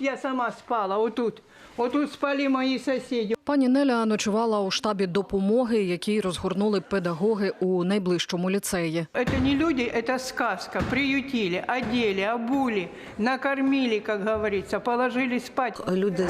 Я сама спала отут. Отут спали мої сусіди. Пані Неля ночувала у штабі допомоги, який розгорнули педагоги у найближчому ліцеї. Это не люди, это сказка. Приютили, одели, обули, накормили, как говорится, положили спать. Люди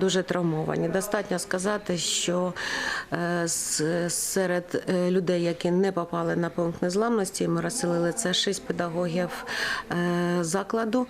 дуже травмовані. Достатньо сказати, що е, серед е, людей, які не попали на пункт незламності, ми розселили це шість педагогів е, закладу.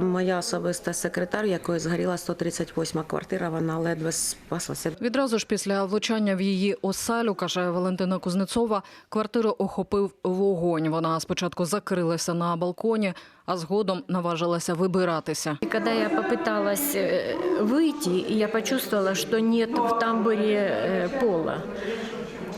Моя особиста секретар, якої згоріла 138 квартира, вона ледве спаслася. Відразу ж після влучання в її оселю, каже Валентина Кузнецова, квартиру охопив вогонь. Вона спочатку закрилася на балконі, а згодом наважилася вибиратися. И когда я попыталась э, выйти, я почувствовала, что нет в тамбуре э, пола.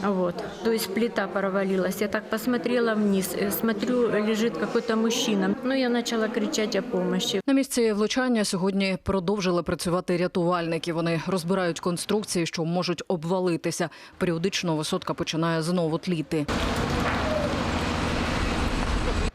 Вот. То есть плита провалилась. Я так посмотрела вниз, э, смотрю, лежит какой-то мужчина. Ну, я начала кричать о помощи. На місці влучання сьогодні продовжили працювати рятувальники. Вони розбирають конструкції, що можуть обвалитися. Періодично висотка починає знову тліти.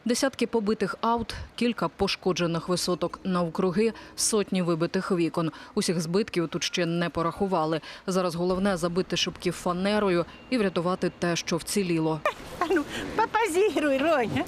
Десятки побитих аут, кілька пошкоджених висоток навкруги, сотні вибитих вікон. Усіх збитків тут ще не порахували. Зараз головне забити шибки фанерою і врятувати те, що вціліло. А ну, попозируй, Роня.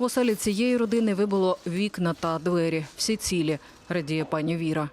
В оселі цієї родини вибило вікна та двері. Всі цілі, радіє пані Віра.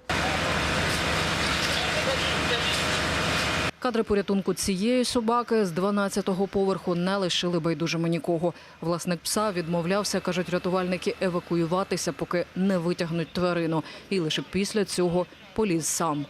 Кадри порятунку цієї собаки з 12-го поверху не лишили байдужими нікого. Власник пса відмовлявся, кажуть рятувальники, евакуюватися, поки не витягнуть тварину. І лише після цього поліз сам.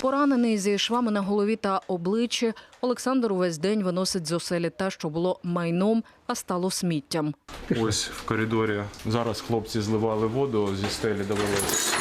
Поранений зі швами на голові та обличчі, Олександр увесь день виносить з оселі те, що було майном, а стало сміттям. Ось в коридорі. Зараз хлопці зливали воду зі стелі довелося.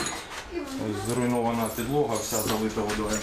Зруйнована підлога, вся залита водою.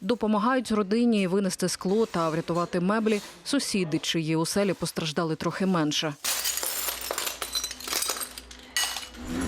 Допомагають родині винести скло та врятувати меблі. Сусіди, чиї оселі постраждали трохи менше.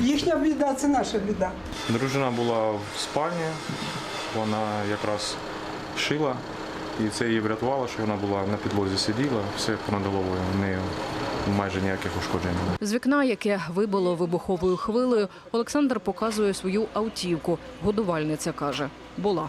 Їхня біда це наша біда. Дружина була в спальні, вона якраз шила, і це її врятувало, що вона була на підлозі сиділа, все понад головою, в неї майже ніяких ушкоджень. З вікна, яке вибило вибуховою хвилею, Олександр показує свою автівку. Годувальниця каже, була.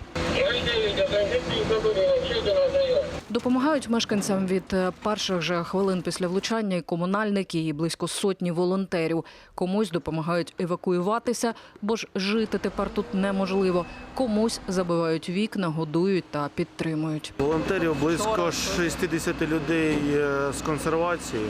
Допомагають мешканцям від е, перших же хвилин після влучання і комунальники, і близько сотні волонтерів. Комусь допомагають евакуюватися, бо ж жити тепер тут неможливо. Комусь забивають вікна, годують та підтримують. Волонтерів близько 60 людей е, з консервації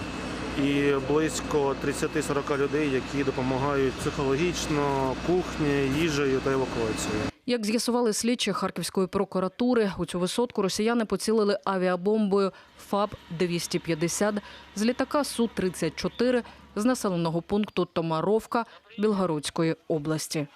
і близько 30-40 людей, які допомагають психологічно, кухні, їжею та евакуацією. Як з'ясували слідчі Харківської прокуратури, у цю висотку росіяни поцілили авіабомбою ФАБ-250 з літака Су-34 з населеного пункту Томаровка Білгородської області.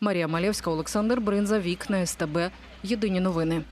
Марія Малєвська, Олександр Бринза, Вікна, СТБ. Єдині новини.